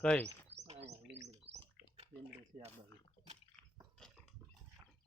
કઈ? લીમડી છે આ બાજુ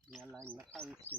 ત્યાં લાઈન લખાવી છે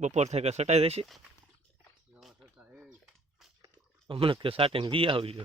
બપોર થાય કે સટાઈ. દેશે હમણાં કે સાટીને વી આવજો.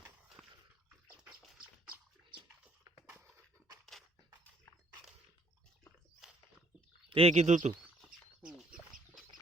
તે કીધું તું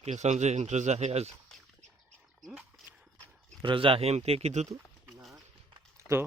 કે સંજય રજા હે આજ. રજા હે એમ તે કીધું તું? તો?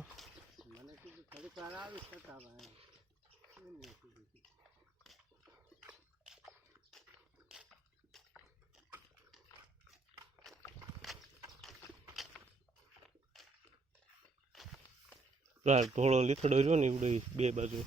પેલા ધોળો લીથડો રહ્યો ને એવડો બે બાજુ.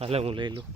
હાલે હું લઈ લઉં.